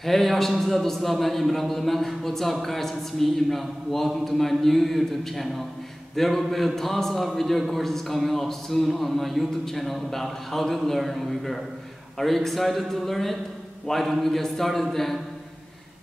Hey yaxshimizlar do'stlar men Imran bilaman What's up guys? It's me Imran. Welcome to my new YouTube channel. There will be tons of video courses coming up soon on my YouTube channel about how to learn Uyghur. Are you excited to learn it? Why don't we get started then?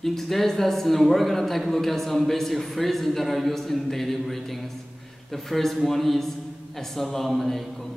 In today's lesson we're gonna take a look at some basic phrases that are used in daily greetings. The first one is Assalamu alaikum.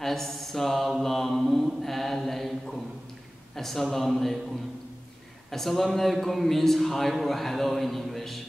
Assalamu alaikum. Assalamu alaikum Assalamu alaikum means hi or hello in English,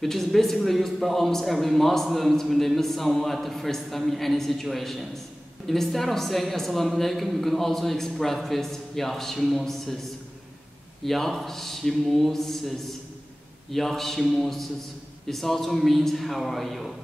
which is basically used by almost every Muslims when they meet someone at the first time in any situations. Instead of saying Assalamu alaikum, you can also express this Yaxshimosiz. Yaxshimosiz. Yaxshimosiz. This also means how are you.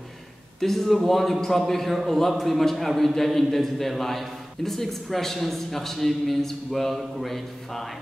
This is the one you probably hear a lot pretty much every day in day-to-day life. In this expression, Yaxshi means well, great, fine.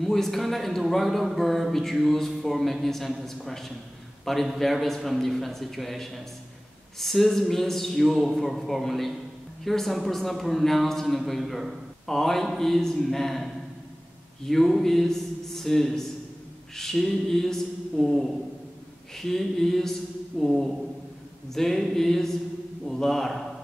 Mu is kind of interrogative verb which used for making sentence question, but it varies from different situations. Sis means you for formally. Here some personal pronouns in a Uyghur. I is man. You is sis. She is u. He is u. They is ular.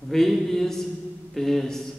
We is biz.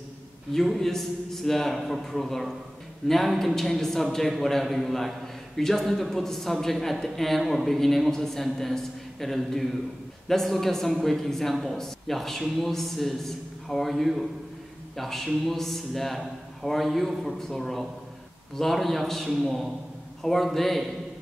You is slar for plural. Now you can change the subject whatever you like. You just need to put the subject at the end or beginning of the sentence. It'll do. Let's look at some quick examples. Yaxshimisiz. How are you? Yaxshimisizlar. How are you for plural? Bular yaxshimi. How are they?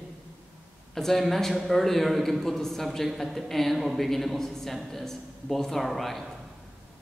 As I mentioned earlier, you can put the subject at the end or beginning of the sentence. Both are right.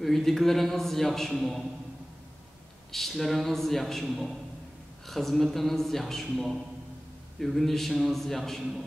Uydagilaringiz yaxshimi? Ishlaringiz yaxshimi? Yaxshimi? Yaxshimi?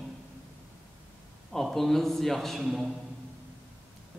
Yaxshimi?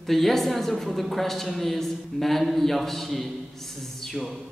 The yes answer for the question is man yaxshi sizchu.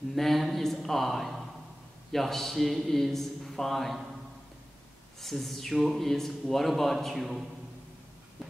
Man is i. Yaxshi is fine. Sizchu is what about you?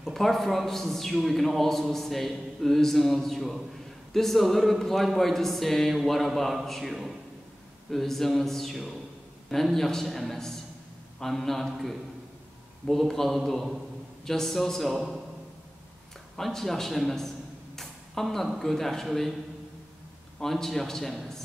Apart from sizchu we can also say o'zingizchu this is a little bit polite way to say what about you o'zingizchu men yaxshi emas i'm not good bo'lib qoladi just so so ancha yaxshi emas i'm not good actually ancha yaxshi emas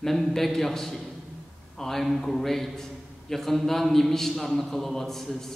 men bek yaxshi i'm great. Yaqinda nima ishlarni qilyapsiz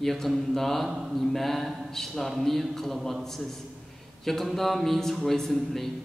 yaqinda nima ishlarni qilyapsiz yaqinda means recently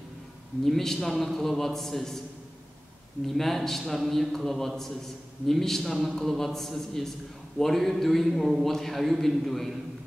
nima ishlarni qilyapsiz nima ishlarni qilyapsiz nima ishlarni is what are you doing or what have you been doing?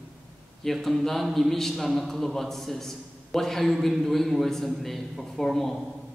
Yaqinda nima ishlarni qilyapsiz what have you been doing recently for formal?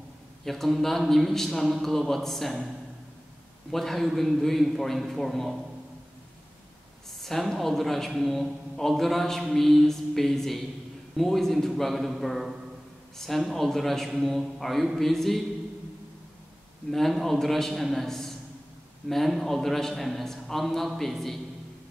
Yaqinda nima ishlarni qilyapsan what have you been doing for informal? Sen oldirashmi oldirash means busy. Mu is interrogative verb sen oldirashmi are you busy Men aldırış emas. Men aldırış emas. I'm not busy.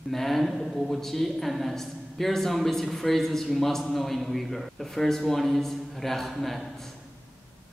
Men o'quvchi emas. Here are some basic phrases you must know in Uyghur. The first one is rahmat.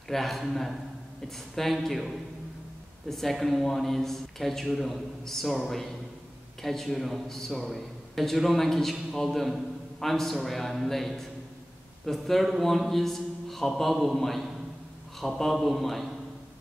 Rahmat. It's thank you. The second one is kechurun. Sorry. Kechurun. Sorry. Kechurun ben kechikib qoldim. I'm sorry, I'm late. The third one is. Xafa bo'lmay.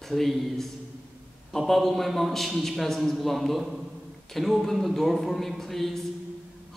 Please. Ishni ichmasangiz bo'lamdi? Can you open the door for me please?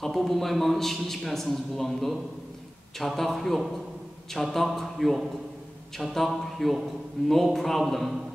Ishni ichmasangiz bo'lamdi? Chatoq yo'q. Chatoq yo'q. Chatoq yo'q. No problem.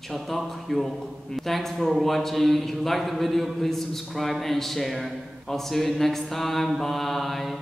Chatoq yo'q. Thanks for watching. If you like the video, please subscribe and share. I'll see you next time. Bye.